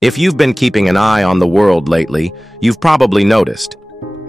If you've been keeping an eye on the world lately, you've probably noticed.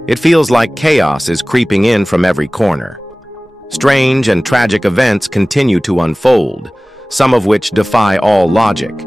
It feels like chaos is creeping in from every corner. Strange and tragic events continue to unfold, some of which defy all logic.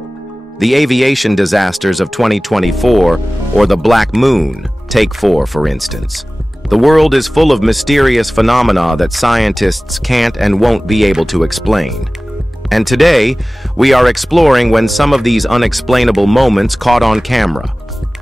The aviation disasters of 2024, or the Black Moon, take four, for instance. The world is full of mysterious phenomena that scientists can't and won't be able to explain. And today, we are exploring when some of these unexplainable moments caught on camera.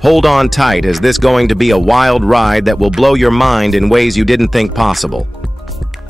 Hold on tight as this going to be a wild ride that will blow your mind in ways you didn't think possible.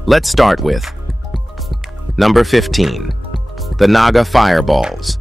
Let's start with Number 15. The Naga Fireballs.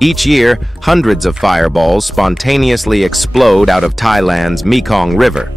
Each year, hundreds of fireballs spontaneously explode out of Thailand's Mekong River.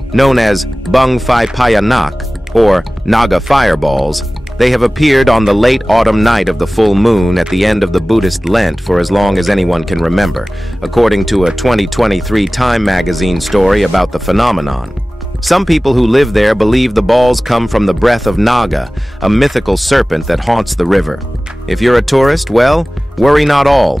Known as Bung Phai Payanak, or Naga Fireballs, they have appeared on the late autumn night of the full moon at the end of the Buddhist Lent for as long as anyone can remember, according to a 2023 Time magazine story about the phenomenon. Some people who live there believe the balls come from the breath of Naga, a mythical serpent that haunts the river. If you're a tourist, well, worry not all.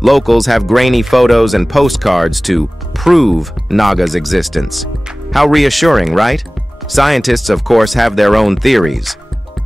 Locals have grainy photos and postcards to prove Naga's existence. How reassuring, right? Scientists, of course, have their own theories.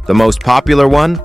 The most popular one?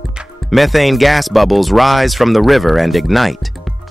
Methane gas bubbles rise from the river and ignite.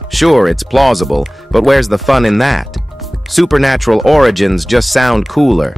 Sure, it's plausible, but where's the fun in that? Supernatural origins just sound cooler.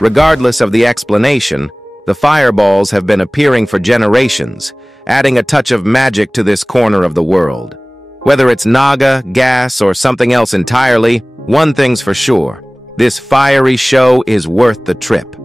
Regardless of the explanation, the fireballs have been appearing for generations, adding a touch of magic to this corner of the world. Whether it's Naga, gas, or something else entirely, one thing's for sure. This fiery show is worth the trip.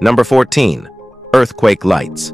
Number 14 earthquake lights.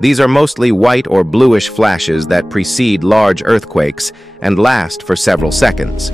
These are mostly white or bluish flashes that precede large earthquakes and last for several seconds.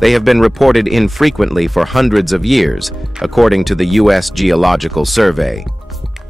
They have been reported infrequently for hundreds of years, according to the U.S. Geological Survey.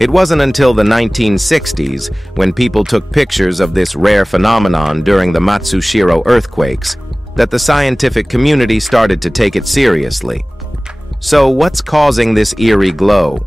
It wasn't until the 1960s, when people took pictures of this rare phenomenon during the Matsushiro earthquakes, that the scientific community started to take it seriously. So what's causing this eerie glow?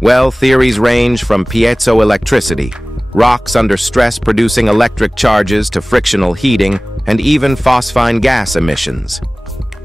Well, theories range from piezoelectricity, rocks under stress producing electric charges to frictional heating, and even phosphine gas emissions.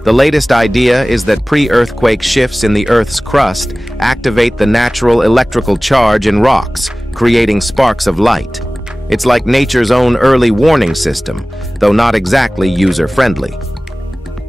The latest idea is that pre-earthquake shifts in the Earth's crust activate the natural electrical charge in rocks, creating sparks of light. It's like nature's own early warning system, though not exactly user-friendly.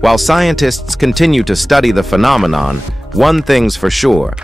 While scientists continue to study the phenomenon, one thing's for sure,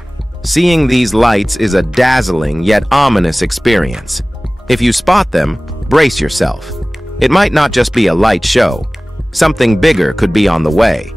Seeing these lights is a dazzling yet ominous experience. If you spot them, brace yourself. It might not just be a light show. Something bigger could be on the way.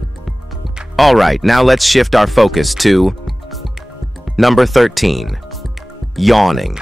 All right, now let's shift our focus to number 13, yawning.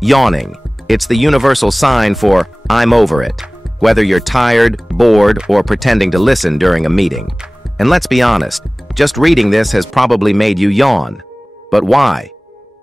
Yawning. It's the universal sign for I'm over it, whether you're tired, bored, or pretending to listen during a meeting. And let's be honest, just reading this has probably made you yawn. But why?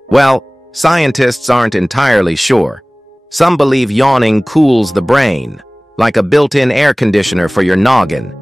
Well, scientists aren't entirely sure. Some believe yawning cools the brain, like a built-in air conditioner for your noggin.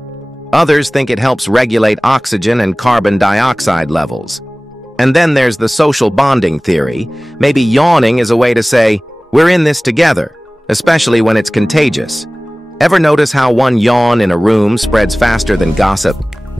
Others think it helps regulate oxygen and carbon dioxide levels. And then there's the social bonding theory. Maybe yawning is a way to say, we're in this together, especially when it's contagious. Ever notice how one yawn in a room spreads faster than gossip?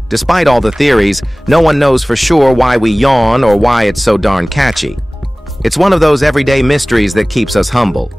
Despite all the theories, no one knows for sure why we yawn or why it's so darn catchy. It's one of those everyday mysteries that keeps us humble.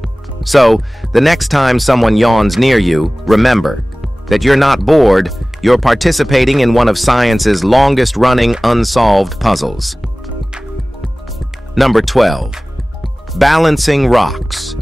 So, the next time someone yawns near you, remember that you're not bored, you're participating in one of science's longest-running unsolved puzzles. Number 12. Balancing Rocks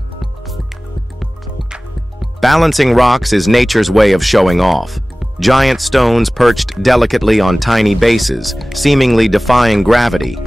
Balancing rocks is nature's way of showing off. Giant stones perched delicately on tiny bases, seemingly defying gravity.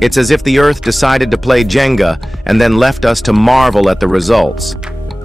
It's as if the Earth decided to play Jenga and then left us to marvel at the results.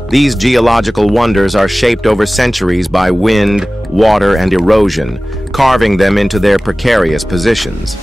These geological wonders are shaped over centuries by wind, water, and erosion, carving them into their precarious positions.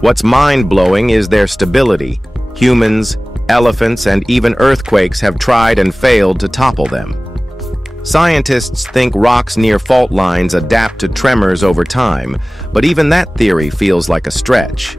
What's mind-blowing is their stability. Humans, elephants, and even earthquakes have tried and failed to topple them. Scientists think rocks near fault lines adapt to tremors over time, but even that theory feels like a stretch.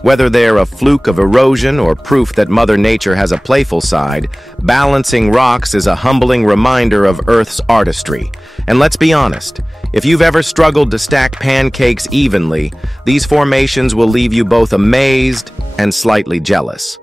Whether they're a fluke of erosion or proof that Mother Nature has a playful side, balancing rocks is a humbling reminder of Earth's artistry. And let's be honest, if you've ever struggled to stack pancakes evenly, these formations will leave you both amazed and slightly jealous.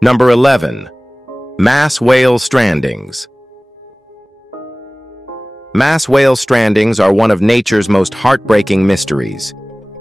Number 11. Mass Whale Strandings Mass whale strandings are one of nature's most heartbreaking mysteries.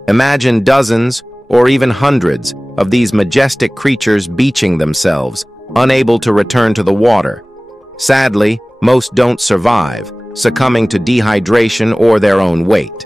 Imagine dozens or even hundreds of these majestic creatures beaching themselves, unable to return to the water. Sadly, most don't survive, succumbing to dehydration or their own weight.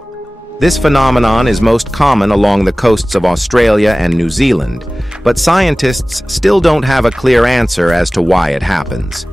This phenomenon is most common along the coasts of Australia and New Zealand, but scientists still don't have a clear answer as to why it happens.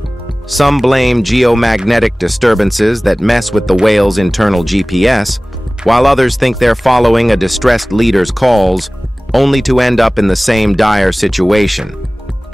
Some blame geomagnetic disturbances that mess with the whale's internal GPS, while others think they're following a distressed leader's calls, only to end up in the same dire situation.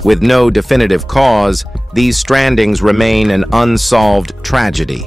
With no definitive cause, these strandings remain an unsolved tragedy.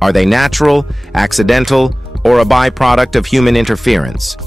Are they natural, accidental, or a byproduct of human interference?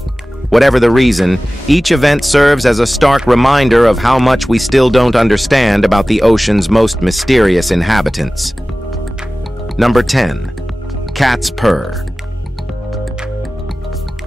Whatever the reason, each event serves as a stark reminder of how much we still don't understand about the ocean's most mysterious inhabitants. Number 10. Cat's Purr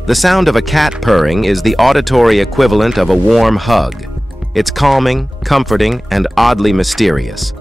the sound of a cat purring is the auditory equivalent of a warm hug. It's calming, comforting, and oddly mysterious.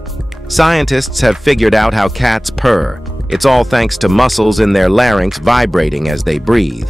Scientists have figured out how cats purr. It's all thanks to muscles in their larynx vibrating as they breathe.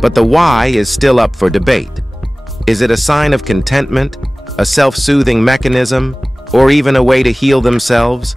But the why is still up for debate. Is it a sign of contentment, a self-soothing mechanism, or even a way to heal themselves?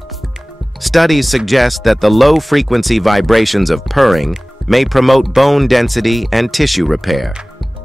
Studies suggest that the low-frequency vibrations of purring may promote bone density and tissue repair.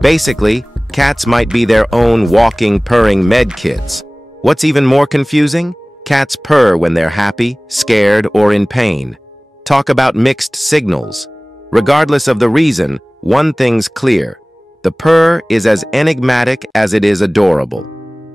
Basically, cats might be their own walking, purring med kits. What's even more confusing? Cats purr when they're happy, scared, or in pain. Talk about mixed signals. Regardless of the reason, one thing's clear. The purr is as enigmatic as it is adorable.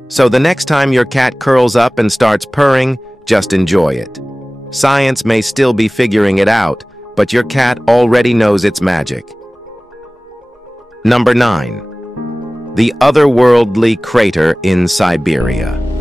So the next time your cat curls up and starts purring, just enjoy it. Science may still be figuring it out, but your cat already knows its magic. Number 9. The Otherworldly Crater in Siberia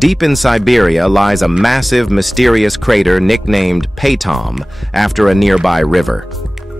Deep in Siberia lies a massive, mysterious crater nicknamed Patom after a nearby river.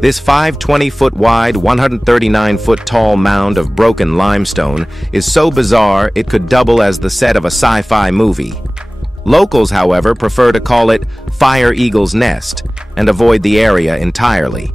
This 520-foot wide, 139-foot tall mound of broken limestone is so bizarre it could double as the set of a sci-fi movie. Locals, however, prefer to call it Fire Eagle's Nest and avoid the area entirely.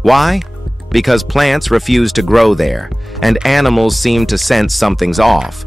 Why? Because plants refuse to grow there, and animals seem to sense something's off.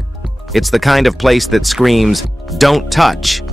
It's the kind of place that screams, don't touch.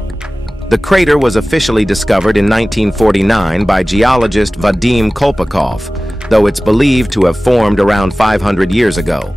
The crater was officially discovered in 1949 by geologist Vadim Kolpakov, though it's believed to have formed around 500 years ago.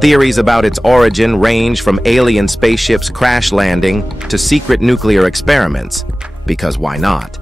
Theories about its origin range from alien spaceships crash landing to secret nuclear experiments, because why not?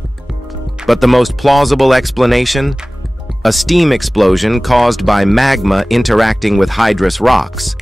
But the most plausible explanation? A steam explosion caused by magma interacting with hydrous rocks.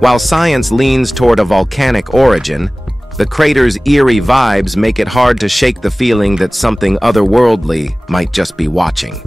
While science leans toward a volcanic origin, the crater's eerie vibes make it hard to shake the feeling that something otherworldly might just be watching.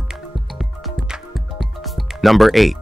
Number 8.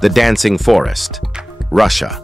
The Dancing Forest, Russia.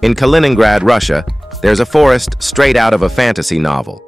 In Kaliningrad, Russia, there's a forest straight out of a fantasy novel.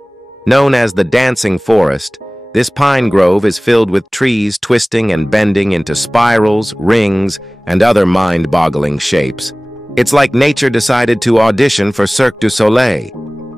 Known as the Dancing Forest, this pine grove is filled with trees twisting and bending into spirals, rings, and other mind-boggling shapes. It's like nature decided to audition for Cirque du Soleil.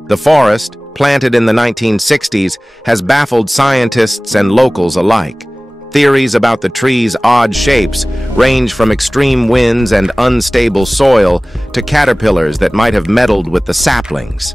The forest, planted in the 1960s, has baffled scientists and locals alike. Theories about the tree's odd shapes range from extreme winds and unstable soil to caterpillars that might have meddled with the saplings.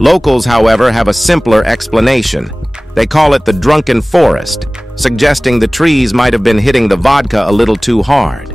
Locals, however, have a simpler explanation. They call it the drunken forest, suggesting the trees might have been hitting the vodka a little too hard.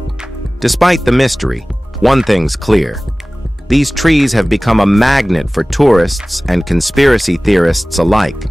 Despite the mystery, one thing's clear. These trees have become a magnet for tourists and conspiracy theorists alike.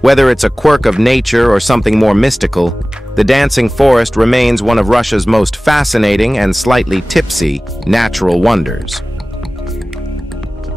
Whether it's a quirk of nature or something more mystical, the dancing forest remains one of Russia's most fascinating and slightly tipsy natural wonders.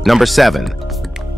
Number 7.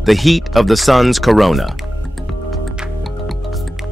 The Heat of the Sun's Corona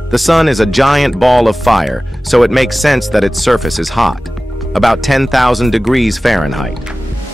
The sun is a giant ball of fire, so it makes sense that its surface is hot, about 10,000 degrees Fahrenheit.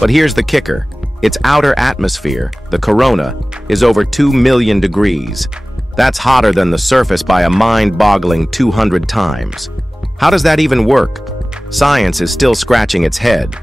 But here's the kicker. Its outer atmosphere, the corona, is over 2 million degrees. That's hotter than the surface by a mind-boggling 200 times. How does that even work? Science is still scratching its head.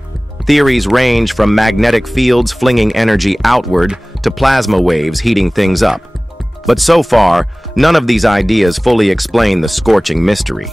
Theories range from magnetic fields flinging energy outward to plasma waves heating things up. But so far, none of these ideas fully explain the scorching mystery.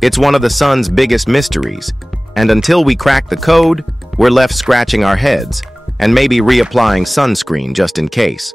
It's one of the sun's biggest mysteries, and until we crack the code, we're left scratching our heads and maybe reapplying sunscreen just in case.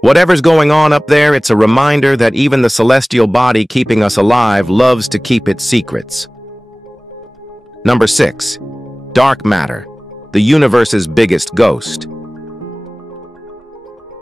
Whatever's going on up there, it's a reminder that even the celestial body keeping us alive loves to keep its secrets. Number 6. Dark Matter, the universe's biggest ghost.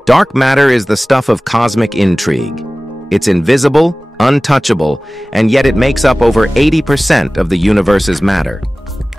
Dark matter is the stuff of cosmic intrigue. It's invisible, untouchable, and yet it makes up over 80% of the universe's matter.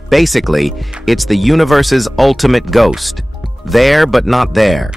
Basically, it's the universe's ultimate ghost. There but not there.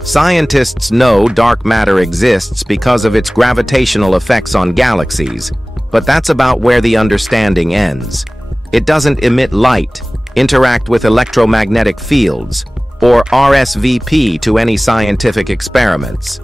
Scientists know dark matter exists because of its gravitational effects on galaxies, but that's about where the understanding ends. It doesn't emit light, interact with electromagnetic fields, or RSVP to any scientific experiments.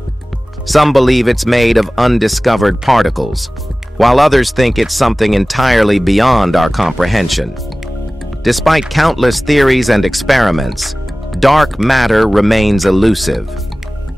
Some believe it's made of undiscovered particles, while others think it's something entirely beyond our comprehension. Despite countless theories and experiments, dark matter remains elusive.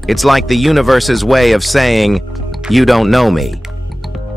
It's like the universe's way of saying, you don't know me.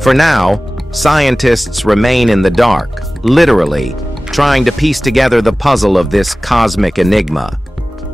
For now, scientists remain in the dark, literally, trying to piece together the puzzle of this cosmic enigma.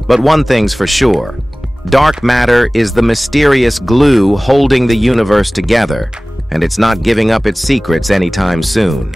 But one thing's for sure, dark matter is the mysterious glue holding the universe together, and it's not giving up its secrets anytime soon.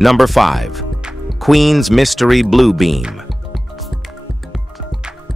Number 5. Queen's Mystery Blue Beam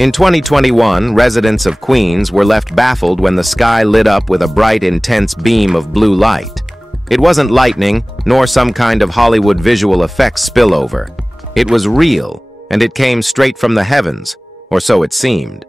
in 2021, residents of Queens were left baffled when the sky lit up with a bright, intense beam of blue light. It wasn't lightning, nor some kind of Hollywood visual effects spillover. It was real, and it came straight from the heavens, or so it seemed.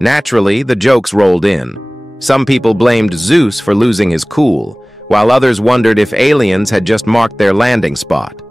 Naturally, the jokes rolled in. Some people blamed Zeus for losing his cool, while others wondered if aliens had just marked their landing spot.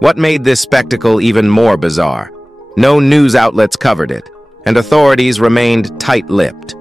What made this spectacle even more bizarre? No news outlets covered it, and authorities remained tight-lipped.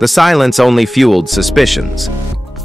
The silence only fueled suspicions.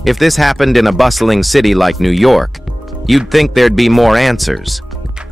If this happened in a bustling city like New York, you'd think there'd be more answers.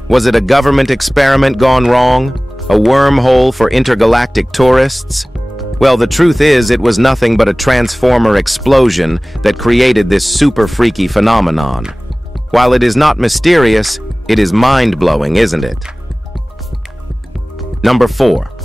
Was it a government experiment gone wrong? A wormhole for intergalactic tourists? Well, the truth is it was nothing but a transformer explosion that created this super freaky phenomenon. While it is not mysterious, it is mind-blowing, isn't it? Number 4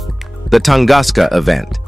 the Tunguska event.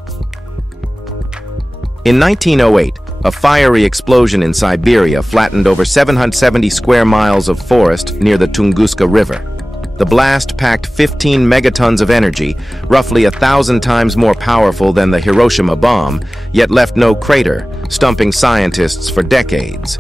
In 1908, a fiery explosion in Siberia flattened over 770 square miles of forest near the Tunguska River. The blast packed 15 megatons of energy, roughly a thousand times more powerful than the Hiroshima bomb, yet left no crater, stumping scientists for decades.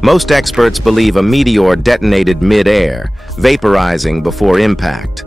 Most experts believe a meteor detonated mid-air, vaporizing before impact.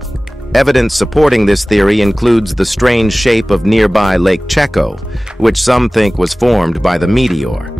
Evidence supporting this theory includes the strange shape of nearby Lake Cheko, which some think was formed by the meteor.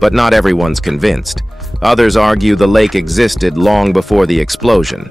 But not everyone's convinced. Others argue the lake existed long before the explosion.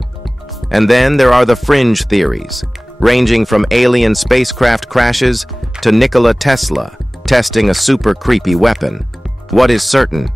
And then there are the fringe theories, ranging from alien spacecraft crashes to Nikola Tesla testing a super creepy weapon. What is certain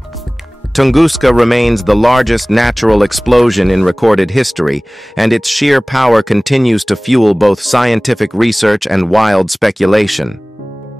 Tunguska remains the largest natural explosion in recorded history, and its sheer power continues to fuel both scientific research and wild speculation.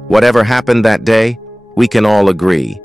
Whatever happened that day, we can all agree,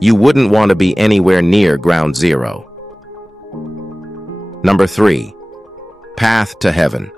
you wouldn't want to be anywhere near Ground Zero. Number 3. Path to Heaven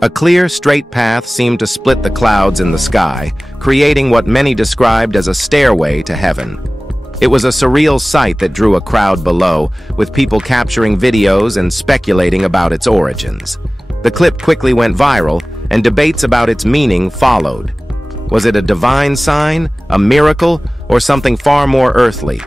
A clear, straight path seemed to split the clouds in the sky, creating what many described as a stairway to heaven. It was a surreal sight that drew a crowd below, with people capturing videos and speculating about its origins. The clip quickly went viral, and debates about its meaning followed. Was it a divine sign, a miracle, or something far more earthly?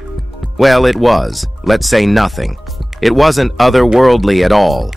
Well, it was. Let's say nothing. It wasn't otherworldly at all.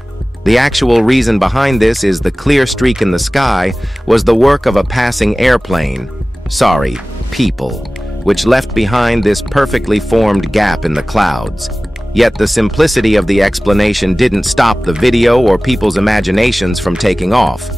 The actual reason behind this is the clear streak in the sky was the work of a passing airplane. Sorry, people, which left behind this perfectly formed gap in the clouds. Yet the simplicity of the explanation didn't stop the video or people's imaginations from taking off.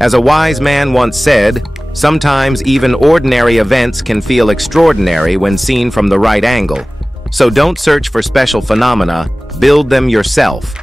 As a wise man once said, sometimes even ordinary events can feel extraordinary when seen from the right angle. So don't search for special phenomena, build them yourself.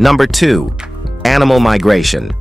Number 2. Animal Migration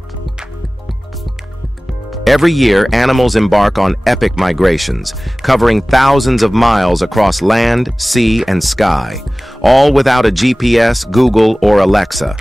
Every year, animals embark on epic migrations, covering thousands of miles across land, sea, and sky, all without a GPS, Google, or Alexa.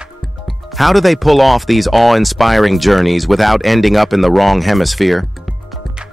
How do they pull off these awe-inspiring journeys without ending up in the wrong hemisphere?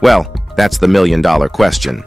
Well, that's the million-dollar question.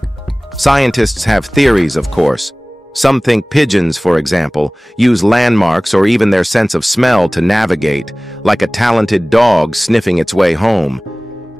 Scientists have theories, of course. Some think pigeons, for example, use landmarks or even their sense of smell to navigate, like a talented dog sniffing its way home.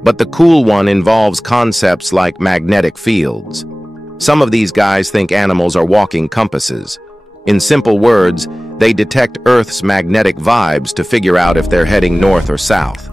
But the cool one involves concepts like magnetic fields. Some of these guys think animals are walking compasses. In simple words, they detect Earth's magnetic vibes to figure out if they're heading north or south.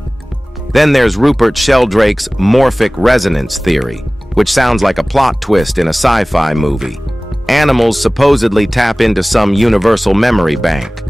Then there's Rupert Sheldrake's morphic resonance theory, which sounds like a plot twist in a sci-fi movie. Animals supposedly tap into some universal memory bank.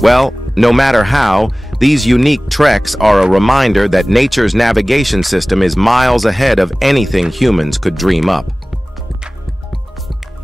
Well, no matter how, these unique treks are a reminder that nature's navigation system is miles ahead of anything humans could dream up.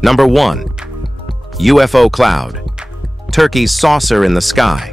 Number 1. UFO Cloud Turkey's Saucer in the Sky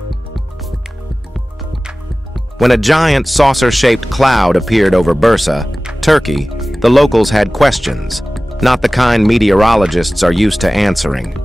When a giant saucer-shaped cloud appeared over Bursa, Turkey, the locals had questions, not the kind meteorologists are used to answering.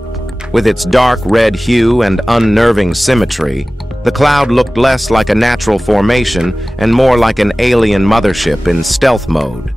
With its dark red hue and unnerving symmetry, the cloud looked less like a natural formation and more like an alien mothership in stealth mode.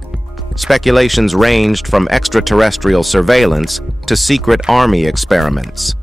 Speculations ranged from extraterrestrial surveillance to secret army experiments.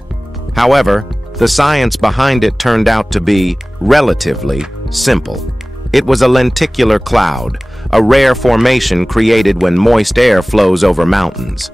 However, the science behind it turned out to be relatively simple. It was a lenticular cloud, a rare formation created when moist air flows over mountains.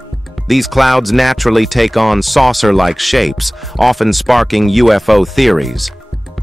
These clouds naturally take on saucer-like shapes, often sparking UFO theories.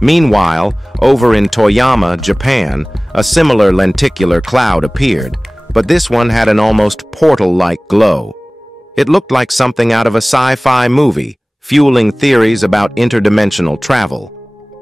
Meanwhile, over in Toyama, Japan, a similar lenticular cloud appeared, but this one had an almost portal-like glow. It looked like something out of a sci-fi movie, fueling theories about interdimensional travel.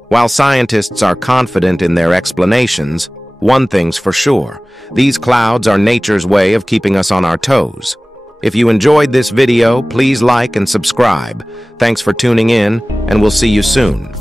While scientists are confident in their explanations, one thing's for sure, these clouds are nature's way of keeping us on our toes. If you enjoyed this video, please like and subscribe. Thanks for tuning in, and we'll see you soon.